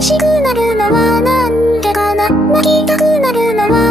しくなるのはなんでかな。泣きたくなるのは